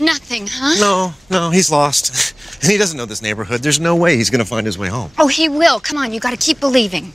Nothing, huh? No, no, he's lost. and he doesn't know this neighborhood. There's no way he's gonna find his way home. Oh, he will. Come on, you gotta keep believing.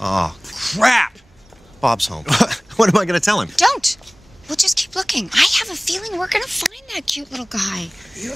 Oh, crap! Bob's home. what am I gonna tell him? Don't. We'll just keep looking. I have a feeling we're gonna find that cute little guy. You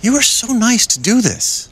you are so nice to do this.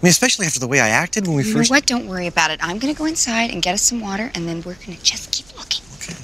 I mean, especially after the way I acted when we You first. know what? Don't worry about it. I'm gonna go inside and get us some water, and then we're gonna just keep looking. Okay.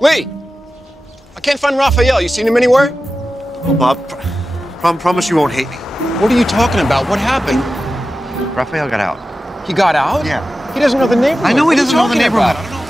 Lee! I can't find Raphael. You seen him anywhere? Oh, Bob, pr- prom- promise you won't hate me. What are you talking about? What happened? Raphael got out. He got out? Yeah. He doesn't know the neighborhood. I know he are you doesn't know the neighborhood. about?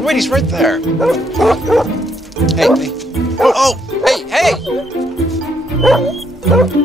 Oh, wait, he's right there. Hey. Oh, oh, Hey, hey!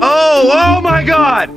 oh, oh my God!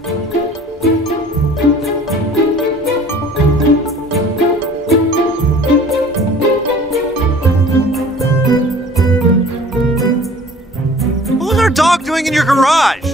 What was our dog doing in your garage?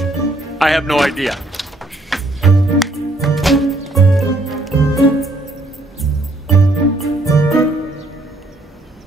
I have no idea.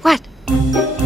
What?